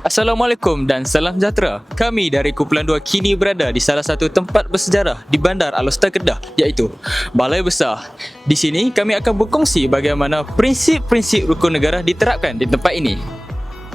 Assalamualaikum dan salam sejahtera. Kami dari Kumpulan 2 kini berada di salah satu tempat bersejarah di Bandar Alostar Kedah iaitu Balai Besar. Di sini kami akan berkongsi bagaimana prinsip-prinsip rukun negara diterapkan di tempat ini.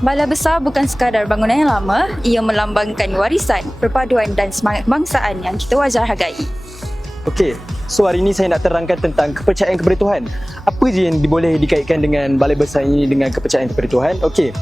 Balai Besar bukan sekadar bangunan yang lama, ia melambangkan warisan, perpaduan dan semangat kebangsaan yang kita wajar hargai. Okey, so hari ini saya nak terangkan tentang kepercayaan kepada Tuhan. Apa je yang boleh dikaitkan dengan balai besar ini dengan kepercayaan kepada Tuhan? Okey,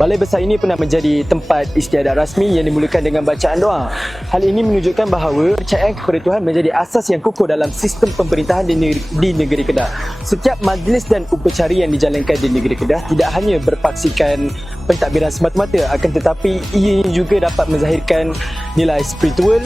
Balai besar ini pernah menjadi tempat istiadat rasmi yang dimulakan dengan bacaan doa. Hal ini menunjukkan bahawa kepercayaan kepada Tuhan menjadi asas yang kukuh dalam sistem pemerintahan di negeri, di negeri Kedah. Setiap majlis dan upacara yang dijalankan di negeri Kedah tidak hanya berpaksikan pentadbiran semata-mata akan tetapi ia juga dapat menzahirkan nilai spiritual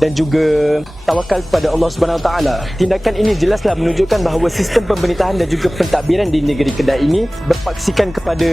dan juga tawakal kepada Allah Subhanahu Taala. Tindakan ini jelaslah menunjukkan bahawa sistem pemerintahan dan juga pentadbiran di negeri Kedah ini berpaksikan kepada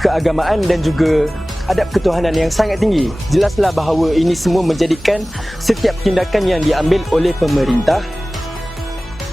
keagamaan dan juga adab ketuhanan yang sangat tinggi. Jelaslah bahawa ini semua menjadikan setiap tindakan yang diambil oleh pemerintah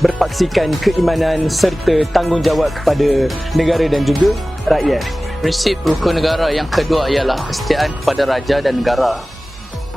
berpaksikan keimanan serta tanggungjawab kepada negara dan juga rakyat. Prinsip rukun negara yang kedua ialah kesetiaan kepada raja dan negara.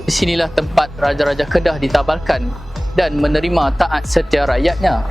Di sinilah tempat raja-raja Kedah ditabalkan dan menerima taat setia rakyatnya.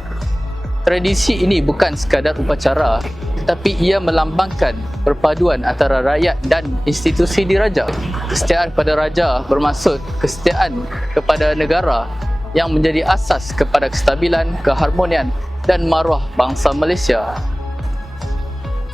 Tradisi ini bukan sekadar upacara tetapi ia melambangkan perpaduan antara rakyat dan institusi diraja. Kesetiaan kepada raja bermaksud kesetiaan kepada negara yang menjadi asas kepada kestabilan, keharmonian dan maruah bangsa Malaysia.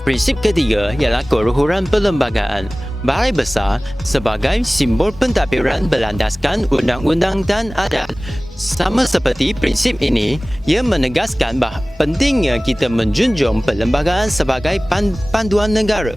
Prinsip ketiga ialah keluhuran perlembagaan. Balai Besar sebagai simbol pentadbiran berlandaskan undang-undang dan adat. Sama seperti prinsip ini, ia menegaskan bahawa pentingnya kita menjunjung perlembagaan sebagai pan- panduan negara.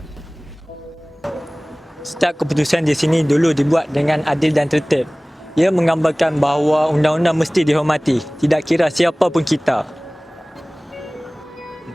Setiap keputusan di sini dulu dibuat dengan adil dan tertib. Ia menggambarkan bahawa undang-undang mesti dihormati, tidak kira siapa pun kita.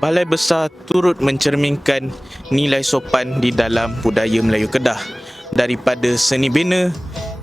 Balai Besar turut mencerminkan nilai sopan di dalam budaya Melayu Kedah daripada seni bina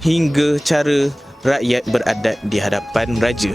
hingga cara rakyat beradat di hadapan raja.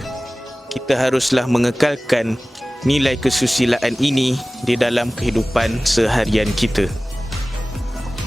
Kita haruslah mengekalkan nilai kesusilaan ini di dalam kehidupan seharian kita.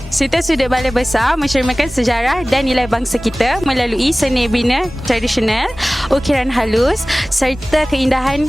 Serta sudut balai besar mencerminkan sejarah dan nilai bangsa kita melalui seni bina tradisional, ukiran halus serta keindahan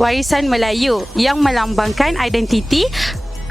warisan Melayu yang melambangkan identiti,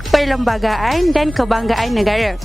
perlembagaan dan kebanggaan negara.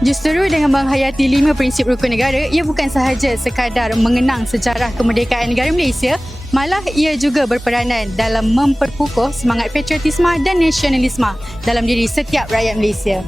Justru dengan menghayati lima prinsip rukun negara, ia bukan sahaja sekadar mengenang sejarah kemerdekaan negara Malaysia, malah ia juga berperanan dalam memperkukuh semangat patriotisme dan nasionalisme dalam diri setiap rakyat Malaysia.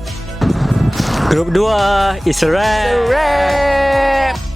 Grup 2, Israel. Hooray!